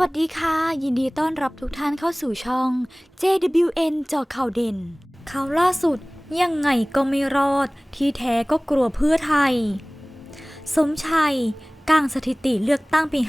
วัสดีค่ะ ยินดีต้อนรับทุกท่านเข้าสู่ช่อง JWN จอข่าวเด่นข่าวล่าสุดยังไงก็ไม่รอด ที่แท้ก็กลัวเพื่อไทย สมชัยกางสถิติเลือกตั้งปี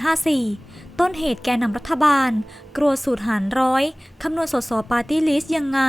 54 ต้นเหตุแกนนำรัฐบาล กลัวสูตรหารร้อย คำนวณสสปาร์ตี้ลิสต์ยังไง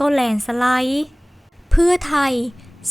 ก็แลนสไลด์เพื่อไทย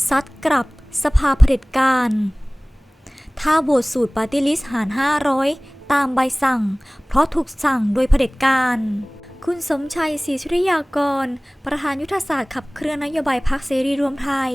ซัดกลับสภาเผด็จการ ถ้าโหวตสูตรปาร์ตี้ลิสต์หาร 500 ตามใบสั่ง เพราะถูกสั่งโดยเผด็จการคุณสมชัยศรีชุริยากร ประธานยุทธศาสตร์ขับเคลื่อนนโยบายพรรคเสรีรวมไทย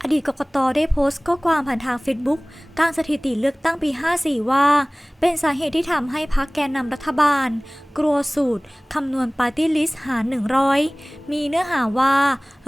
อดีตกกตได้โพสต์ข้อความผ่านทางเฟซบุ๊กกลางสถิติเลือกตั้งปี 54 ว่า เป็นสาเหตุที่ทำให้พรรคแกนนำรัฐบาล กลัวสูตรคำนวณปาร์ตี้ลิสต์หาร 100 มีเนื้อหาว่า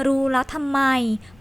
รู้แล้วทำไม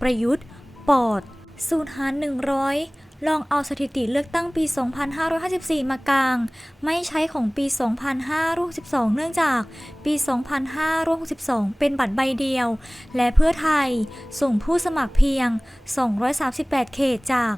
ประยุทธ์ ปอด สูตรหาร 100 ลองเอาสถิติเลือกตั้งปี 2554 มากลาง ไม่ใช้ของปี 2562 เนื่องจากปี 2562 เป็นบัตรใบเดียว และเพื่อไทยส่งผู้สมัครเพียง 238 เขตจาก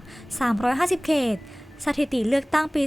350 เขตสถิติเลือกตั้งปี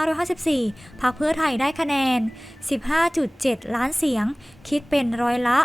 2554 พรรคเพื่อไทยได้คะแนน 15.7 ล้านเสียง คิดเป็นร้อยละ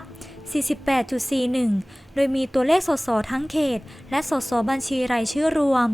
48.41 โดยมีตัวเลขสสทั้งเขต และสสบัญชีรายชื่อรวม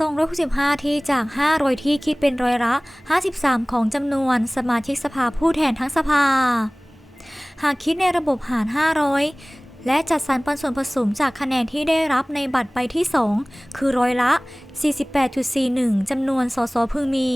265 ที่จาก 500 ที่คิดเป็นร้อยละ 53 ของจำนวนสมาชิกสภาผู้แทนทั้งสภา หากคิดในระบบหาร 500และจัดสรรปันส่วนผสมจากคะแนนที่ได้รับในบัตรใบที่ 2 คือร้อยละ 48.41 จำนวนสสพึงมี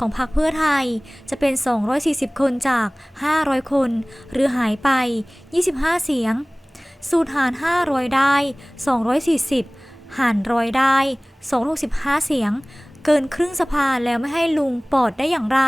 ของพรรคเพื่อไทย จะเป็น 240 คนจาก 500 คน หรือหายไป 25 เสียง สูตรหาร 500 ได้ 240 หารร้อยได้ 265 เสียง เกินครึ่งสภาแล้วไม่ให้ลุงปอดได้อย่างไร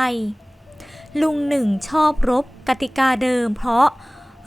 ลุงหนึ่งชอบรบกติกาเดิม เพราะ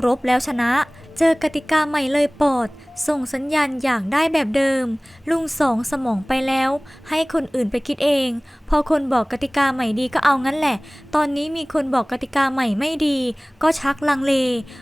รบแล้วชนะ เจอกติกาใหม่เลยปอด ส่งสัญญาณอยากได้แบบเดิม ลุงสองสมองไปแล้ว ให้คนอื่นไปคิดเอง พอคนบอกกติกาใหม่ดีก็เอางั้นแหละ ตอนนี้มีคนบอกกติกาใหม่ไม่ดี ก็ชักลังเล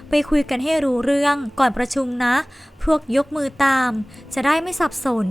ไปคุยกันให้รู้เรื่องก่อนประชุมนะ พวกยกมือตาม จะได้ไม่สับสน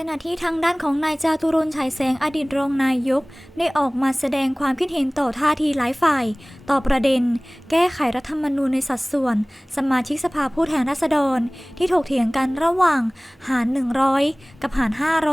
ขณะที่ทางด้านของนายจาตุรนฉายแสงอดีตรองนายก ได้ออกมาแสดงความคิดเห็นต่อท่าทีหลายฝ่าย ต่อประเด็น แก้ไขรัฐธรรมนูญในสัดส่วน สมาชิกสภาผู้แทนราษฎร ที่ถกเถียงกันระหว่างหาร 100 กับหาร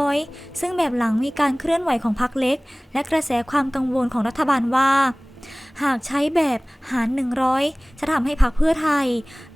500 ซึ่งแบบหลังมีการเคลื่อนไหวของพรรคเล็ก และกระแสความกังวลของรัฐบาลว่าหากใช้แบบหาร 100 จะทำให้พรรคเพื่อไทย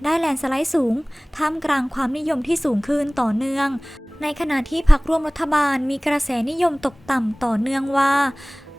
ได้แลนสไลด์สูงท่ามกลางความนิยมที่สูงขึ้นต่อเนื่อง ในขณะที่พรรคร่วมรัฐบาลมีกระแสนิยมตกต่ำต่อเนื่องว่า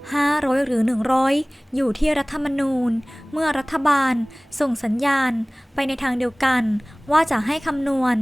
500 หรือ 100 อยู่ที่รัฐธรรมนูญ เมื่อรัฐบาล ส่งสัญญาณ ไปในทางเดียวกัน ว่าจะให้คำนวณ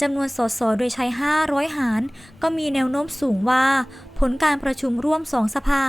จำนวนสสโดยใช้ 500 หาร ก็มีแนวโน้มสูงว่า ผลการประชุมร่วมสองสภา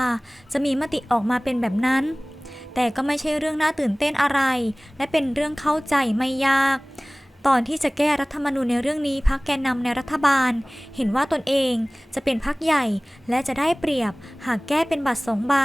จะมีมติออกมาเป็นแบบนั้น แต่ก็ไม่ใช่เรื่องน่าตื่นเต้นอะไร และเป็นเรื่องเข้าใจไม่ยาก ตอนที่จะแก้รัฐธรรมนูญในเรื่องนี้พักแกนนำในรัฐบาล เห็นว่าตนเองจะเป็นพักใหญ่และจะได้เปรียบหากแก้เป็นบัตรสองใบ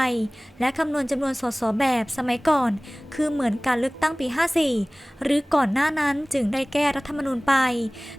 และคำนวณจำนวนสสแบบสมัยก่อน คือเหมือนการเลือกตั้งปี 54 หรือก่อนหน้านั้นจึงได้แก้รัฐธรรมนูญไป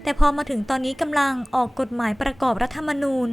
แต่พอมาถึงตอนนี้กำลังออกกฎหมายประกอบรัฐธรรมนูญ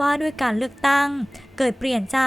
ว่าด้วยการเลือกตั้งเกิดเปลี่ยนใจ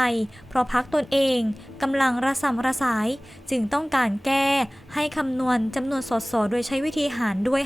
เพราะพักตนเองกำลังระสำระสาย จึงต้องการแก้ให้คำนวณจำนวนสสโดยใช้วิธีหารด้วย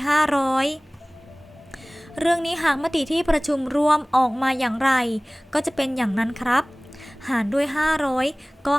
500เรื่องนี้หากมติที่ประชุมร่วมออกมาอย่างไร ก็จะเป็นอย่างนั้นครับ หารด้วย 500 ก็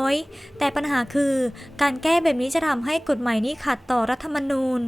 500 แต่ปัญหาคือการแก้แบบนี้จะทำให้กฎหมายนี้ขัดต่อรัฐธรรมนูญ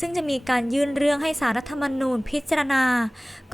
ซึ่งจะมีการยื่นเรื่องให้สารรัฐธรรมนูญพิจารณา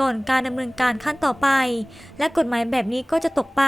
ก่อนการดำเนินการขั้นต่อไป และกฎหมายแบบนี้ก็จะตกไป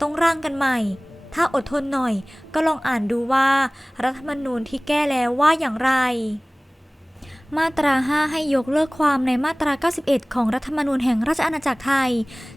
ต้องร่างกันใหม่ถ้าอดทนหน่อยก็ลองอ่านดูว่า รัฐธรรมนูญที่แก้แล้วว่าอย่างไร มาตรา 5 ให้ยกเลิกความในมาตรา 91 ของรัฐธรรมนูญแห่งราชอาณาจักรไทย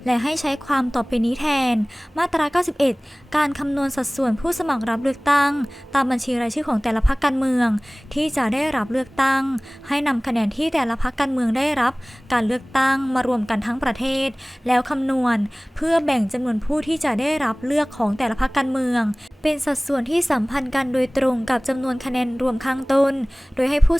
และให้ใช้ความต่อไปนี้แทน มาตรา 91 การคำนวณสัดส่วนผู้สมัครรับเลือกตั้ง ตามบัญชีรายชื่อของแต่ละพรรคการเมือง ที่จะได้รับเลือกตั้ง ให้นำคะแนนที่แต่ละพรรคการเมืองได้รับ การเลือกตั้งมารวมกันทั้งประเทศ แล้วคำนวณ เพื่อแบ่งจำนวนผู้ที่จะได้รับเลือกของแต่ละพรรคการเมือง เป็นสัดส่วนที่สัมพันธ์กันโดยตรงกับจำนวนคะแนนรวมข้างต้น โดยให้ผู้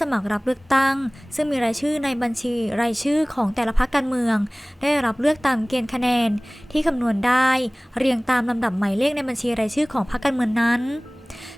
สมัครรับเลือกตั้ง ซึ่งมีรายชื่อในบัญชีรายชื่อของแต่ละพรรคการเมือง ได้รับเลือกตามเกณฑ์คะแนน ที่คำนวณได้ เรียงตามลำดับหมายเลขในบัญชีรายชื่อของพรรคการเมืองนั้น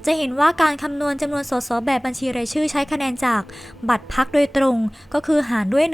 จะเห็นว่าการคำนวณจำนวนสสแบบบัญชีรายชื่อใช้คะแนนจากบัตรพักโดยตรง ก็คือหารด้วย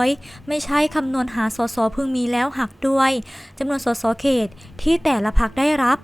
100 ไม่ใช่คำนวณหาสสพึงมีแล้วหักด้วยจำนวนสสเขตที่แต่ละพักได้รับ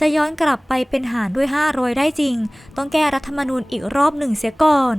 จะย้อนกลับไปเป็นหารด้วย 500 ได้จริง ต้องแก้รัฐธรรมนูญอีกรอบหนึ่งเสียก่อน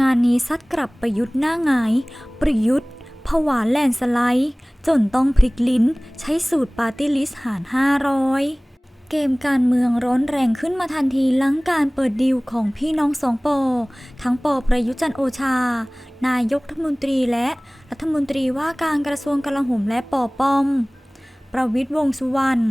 งานนี้ซัดกลับประยุทธ์หน้าหงาย ประยุทธ์ผวาแลนสไลด์ จนต้องพลิกลิ้น ใช้สูตรปาร์ตี้ลิสต์หาร 500เกมการเมืองร้อนแรงขึ้นมาทันทีหลังการเปิดดีลของพี่น้องสองปอ ทั้งปอประยุจันโอชา นายกรัฐมนตรีและรัฐมนตรีว่าการกระทรวงกลาโหมและปอป้อม ประวิตรวงสุวรรณ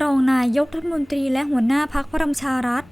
รองนายกรัฐมนตรีและหัวหน้าพักพลังประชารัฐ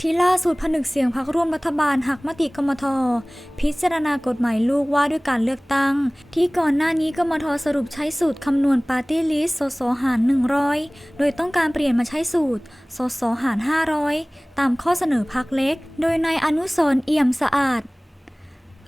ที่ล่าสุดผนึกเสียงพักร่วมรัฐบาลหักมติกมท พิจารณากฎหมายลูกว่าด้วยการเลือกตั้ง ที่ก่อนหน้านี้กมทสรุปใช้สูตรคำนวณปาร์ตี้ลิสต์สสหาร 100 โดยต้องการเปลี่ยนมาใช้สูตรสสหาร 500 ตามข้อเสนอพักเล็ก โดยนายอนุสรเอี่ยมสะอาด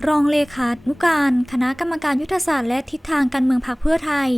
รองเลขานุการคณะกรรมการยุทธศาสตร์และทิศทางการเมืองพรรคเพื่อไทย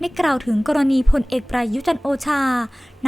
ได้กล่าวถึงกรณีพลเอกประยุจันโอชา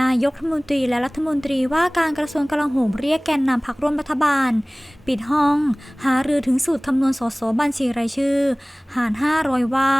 นายกรัฐมนตรีและรัฐมนตรีว่าการกระทรวงกลาโหมเรียกแกนนำพรรคร่วมรัฐบาล ปิดห้อง หารือถึงสูตรคำนวณสสบัญชีรายชื่อ หาร 500 ว่า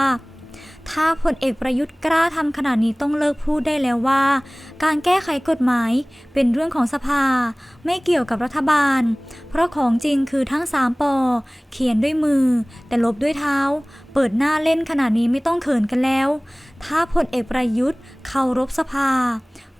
ถ้าพลเอกประยุทธ์กล้าทำขนาดนี้ต้องเลิกพูดได้แล้วว่า การแก้ไขกฎหมายเป็นเรื่องของสภา ไม่เกี่ยวกับรัฐบาล เพราะของจริงคือทั้ง3ปอเขียนด้วยมือ แต่ลบด้วยเท้า เปิดหน้าเล่นขนาดนี้ไม่ต้องเขินกันแล้ว ถ้าพลเอกประยุทธ์เคารพสภา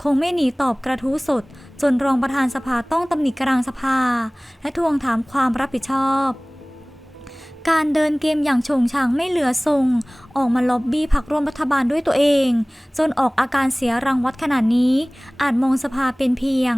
คงไม่หนีตอบกระทู้สด จนรองประธานสภาต้องตำหนิกลางสภา และทวงถามความรับผิดชอบ การเดินเกมอย่างชงชางไม่เหลือทรง ออกมาล็อบบี้พักร่วมรัฐบาลด้วยตัวเอง จนออกอาการเสียรังวัดขนาดนี้ อาจมองสภาเป็นเพียง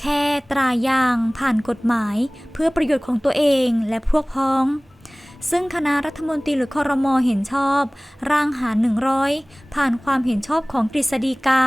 แค่ตรายางผ่านกฎหมาย เพื่อประโยชน์ของตัวเองและพวกพ้อง ซึ่งคณะรัฐมนตรีหรือคอรมอเห็นชอบ ร่างหาร 100 ผ่านความเห็นชอบของกฤษฎีกา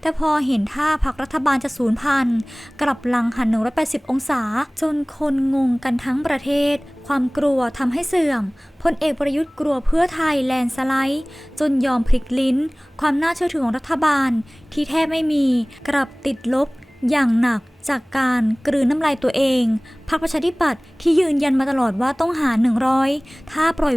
แต่พอเห็นท่าพักรัฐบาลจะสูญพันธุ์กลับหลังหัน 180 องศา จนคนงงกันทั้งประเทศ ความกลัวทำให้เสื่อมพลเอกประยุทธ์กลัวเพื่อไทยแลนด์สไลด์ จนยอมพลิกลิ้น ความน่าเชื่อถือของรัฐบาลที่แทบไม่มี กลับติดลบอย่างหนัก จากการกลืนน้ำลายตัวเอง พรรคประชาธิปัตย์ที่ยืนยันมาตลอดว่าต้องหาร 100 ถ้าปล่อย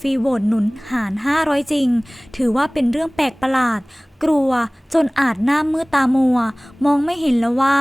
ฟรีโหวตหนุนหาร 500 จริง ถือว่าเป็นเรื่องแปลกประหลาด กลัวจนอาจหน้ามืดตามัว มองไม่เห็นแล้วว่า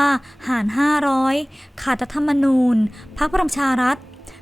หาร 500 ขาดรัฐธรรมนูญ พรรคพลังประชารัฐ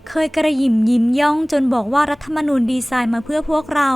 เคยกระยิมยิ้มย่องจนบอกว่ารัฐธรรมนูญดีไซน์มาเพื่อพวกเรา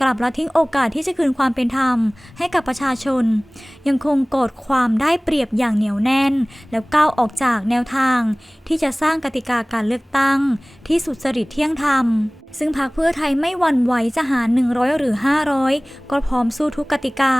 กลับละทิ้งโอกาสที่จะคืนความเป็นธรรม ให้กับประชาชน ยังคงกดความได้เปรียบอย่างเหนียวแน่น แล้วก้าวออกจากแนวทาง ที่จะสร้างกติกาการเลือกตั้ง ที่สุดจริตเที่ยงธรรม ซึ่งพรรคเพื่อไทยไม่หวั่นไหวจะหาร 100 หรือ 500 ก็พร้อมสู้ทุกกติกา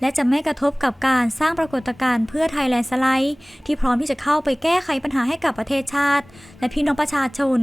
และจะไม่กระทบกับการสร้างปรากฏการณ์เพื่อไทยแลนด์สไลด์ ที่พร้อมที่จะเข้าไปแก้ไขปัญหาให้กับประเทศชาติ และพี่น้องประชาชน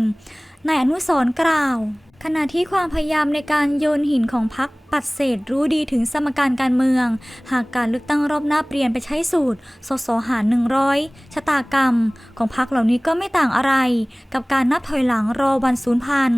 นายอนุสรกล่าว ขณะที่ความพยายามในการโยนหินของพรรคปัดเศษรู้ดีถึงสมการการเมือง หากการเลือกตั้งรอบหน้าเปลี่ยนไปใช้สูตร สสหาร 100 ชะตากรรม ของพรรคเหล่านี้ก็ไม่ต่างอะไร กับการนับถอยหลังรอวันสูญพัน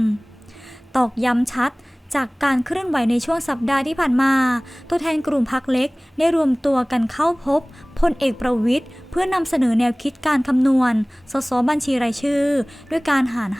ธุ์ตอกย้ำชัด จากการเคลื่อนไหวในช่วงสัปดาห์ที่ผ่านมา ตัวแทนกลุ่มพักเล็ก ได้รวมตัวกันเข้าพบพลเอกประวิทย์เพื่อนำเสนอแนวคิดการคำนวณ สสบัญชีรายชื่อ ด้วยการหาร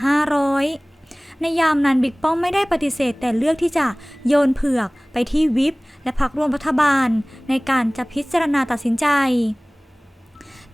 500ในยามนั้นบิ๊กป้อมไม่ได้ปฏิเสธแต่เลือกที่จะโยนเผือกไปที่วิปและพักร่วมรัฐบาล ในการจะพิจารณาตัดสินใจ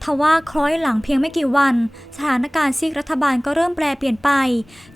ทว่าคล้อยหลังเพียงไม่กี่วัน สถานการณ์ซีกรัฐบาลก็เริ่มแปลเปลี่ยนไป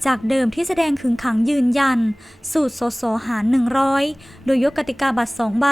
จากเดิมที่แสดงขึงขังยืนยัน สูตรสสหาร 100 โดยยกกติกาบัตรสองใบ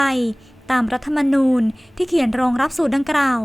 ตามรัฐธรรมนูญที่เขียนรองรับสูตรดังกล่าว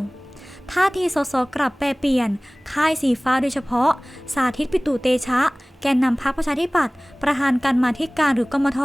ท่าทีสสกลับแปรเปลี่ยน ค่ายสีฟ้าโดยเฉพาะ สาธิตปิตุเตชะ แกนนำพรรคประชาธิปัตย์ประธานการมาธิการหรือกมท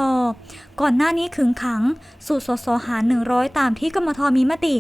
ก่อนหน้านี้ขึงขัง สูตรสสหาร 100 ตามที่กมทมีมติ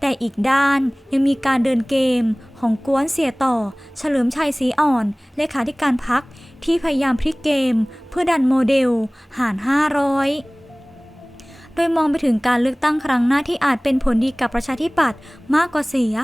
แต่อีกด้านยังมีการเดินเกมของกวนเสียต่อ เฉลิมชัยสีอ่อนเลขาธิการพักที่พยายามพลิกเกม เพื่อดันโมเดล หาร 500 โดยมองไปถึงการเลือกตั้งครั้งหน้าที่อาจเป็นผลดีกับประชาธิปัตย์มากกว่าเสีย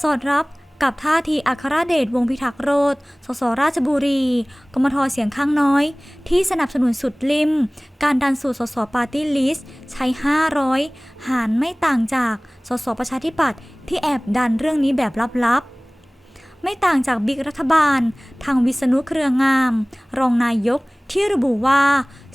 สอดรับ กับท่าทีอัครเดชวงพิทักษ์โรธสสราชบุรี กมทเสียงข้างน้อย ที่สนับสนุนสุดริมการดันสู่สสปาร์ตี้ลิสต์ใช้ 500 หารไม่ต่างจากสสประชาธิปัตย์ที่แอบดันเรื่องนี้แบบลับๆ ไม่ต่างจากบิ๊กรัฐบาล ทางวิษณุเครืองาม รองนายก ที่ระบุว่า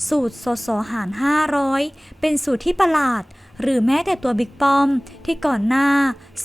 สูตรสสหาร 500 เป็นสูตรที่ประหลาด หรือแม้แต่ตัวบิ๊กป้อม ที่ก่อนหน้า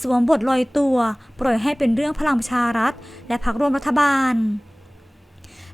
สวมบทลอยตัว ปล่อยให้เป็นเรื่องพลังประชารัฐ และพรรคร่วมรัฐบาล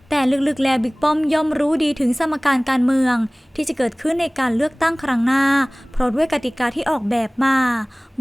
แต่ลึกๆแล้วบิ๊กป้อมย่อมรู้ดีถึงสมการการเมือง ที่จะเกิดขึ้นในการเลือกตั้งครั้งหน้า เพราะด้วยกติกาที่ออกแบบมา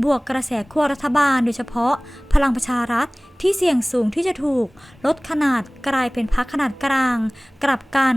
บวกกระแสขั้วรัฐบาล โดยเฉพาะ พลังประชารัฐ ที่เสี่ยงสูงที่จะถูกลดขนาดกลายเป็นพักขนาดกลาง กลับกัน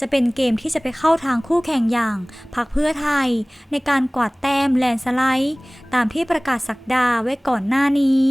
จะเป็นเกมที่จะไปเข้าทางคู่แข่งอย่างพักเพื่อไทย ในการกวาดแต้มแลนสไลด์ตามที่ประกาศสักดาไว้ก่อนหน้านี้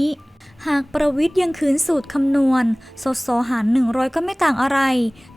หากประวิทย์ยังคืนสูตรคำนวณ สดสหาร 100 ก็ไม่ต่างอะไร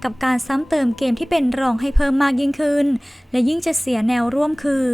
กับการซ้ำเติมเกมที่เป็นรองให้เพิ่มมากยิ่งขึ้น และยิ่งจะเสียแนวร่วมคือ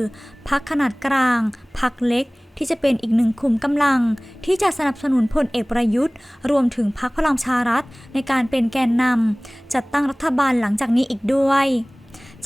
พักขนาดกลาง พักเล็ก ที่จะเป็นอีกหนึ่งขุมกำลัง ที่จะสนับสนุนพลเอกประยุทธ์ รวมถึงพรรคพลังชารัฐ ในการเป็นแกนนำจัดตั้งรัฐบาลหลังจากนี้อีกด้วย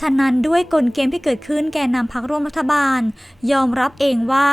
ฉะนั้นด้วยกลเกมที่เกิดขึ้นแกนนำพักร่วมรัฐบาล ยอมรับเองว่า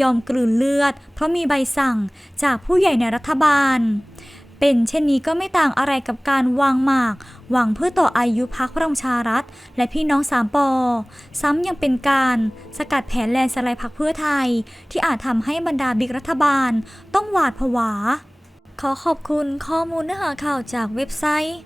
ยอมกลืนเลือด เพราะมีใบสั่งจากผู้ใหญ่ในรัฐบาล เป็นเช่นนี้ก็ไม่ต่างอะไรกับการวางหมาก หวังเพื่อต่ออายุพักพลังชารัฐ และพี่น้องสามปอ ซ้ำยังเป็นการสกัดแผนแลนสไลด์พักเพื่อไทย ที่อาจทำให้บรรดาบิ๊กรัฐบาล ต้องหวาดผวา ขอขอบคุณข้อมูลเนื้อหาข่าวจากเว็บไซต์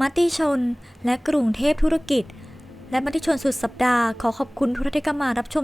มติชน และกรุงเทพธุรกิจ และมติชนสุดสัปดาห์ขอขอบคุณทุกท่านที่เข้ามารับชม